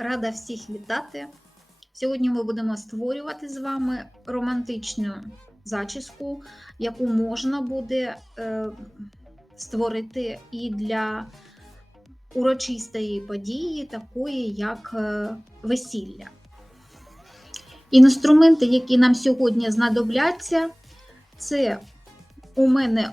Рада всіх вітати. Сьогодні ми будемо створювати з вами романтичну зачіску, яку можна буде е, створити і для урочистої події, такої як е, весілля. Інструменти, які нам сьогодні знадобляться, це у мене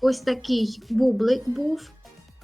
ось такий бублик був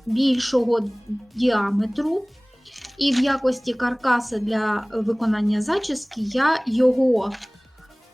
більшого діаметру. І в якості каркаса для виконання зачіски я його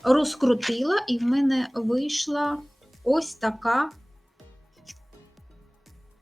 розкрутила, і в мене вийшла ось така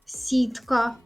сітка.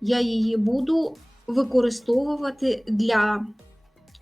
Я її буду використовувати для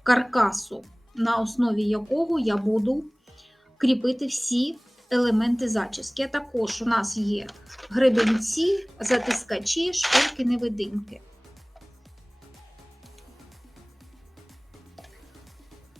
каркасу, на основі якого я буду кріпити всі елементи зачіски. А також у нас є гребенці, затискачі, шпильки,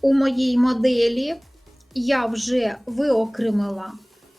У моїй моделі я вже виокремила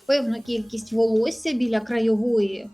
певну кількість волосся біля краєвої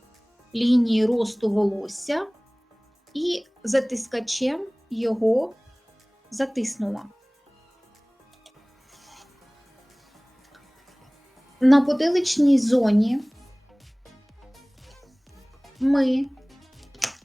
лінії росту волосся і затискачем його затиснула. На потиличній зоні ми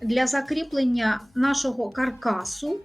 для закріплення нашого каркасу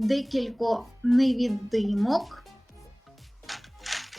декілька невіддимок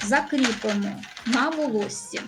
закріпимо на волоссі.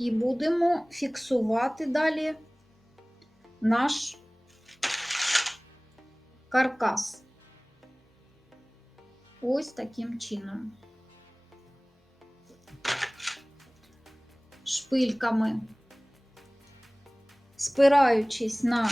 І будемо фіксувати далі наш каркас. Ось таким чином. Шпильками, спираючись на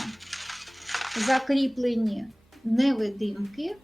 закріплені невидимки,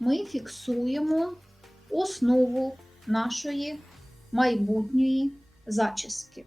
ми фіксуємо основу нашої майбутньої зачіски.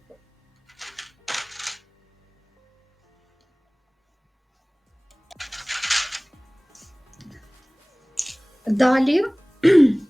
Далі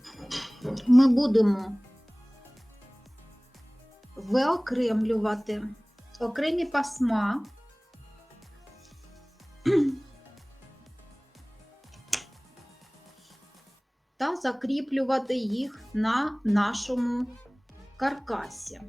ми будемо виокремлювати окремі пасма. Та закріплювати їх на нашому каркасі.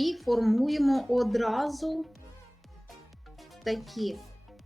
І формуємо одразу такі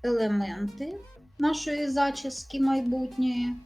елементи нашої зачіски майбутньої.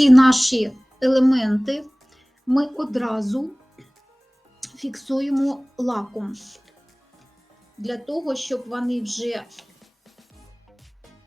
Всі наші елементи ми одразу фіксуємо лаком, для того, щоб вони вже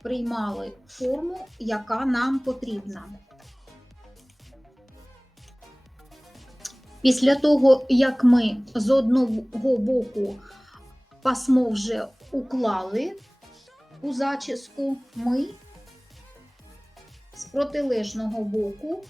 приймали форму, яка нам потрібна. Після того, як ми з одного боку пасмо вже уклали у зачіску, ми протилежного боку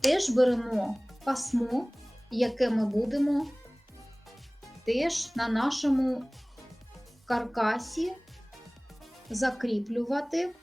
теж беремо пасмо, яке ми будемо теж на нашому каркасі закріплювати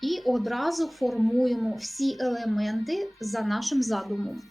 і одразу формуємо всі елементи за нашим задумом.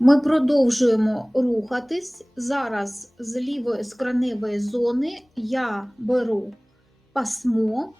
Ми продовжуємо рухатись. Зараз з лівої скроневої зони я беру пасмо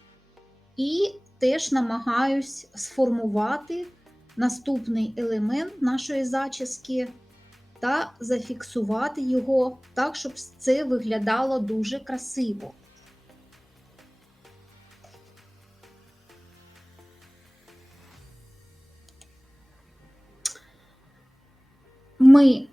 і теж намагаюсь сформувати наступний елемент нашої зачіски та зафіксувати його так, щоб це виглядало дуже красиво. Ми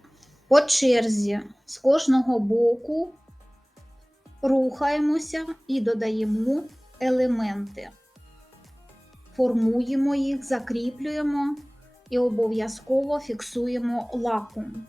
по черзі з кожного боку рухаємося і додаємо елементи, формуємо їх, закріплюємо і обов'язково фіксуємо лаком.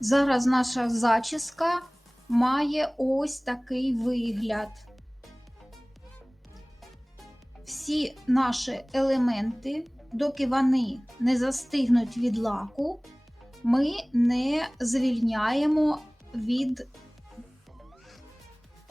Зараз наша зачіска має ось такий вигляд. Всі наші елементи, доки вони не застигнуть від лаку, ми не звільняємо від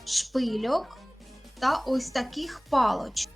шпильок та ось таких палочок.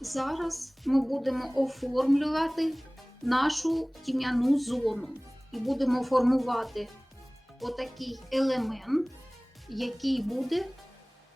Зараз ми будемо оформлювати нашу тім'яну зону і будемо формувати отакий елемент, який буде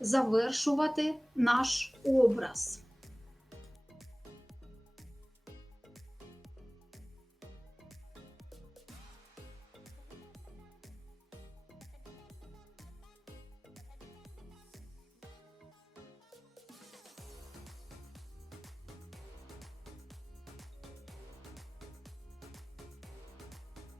завершувати наш образ.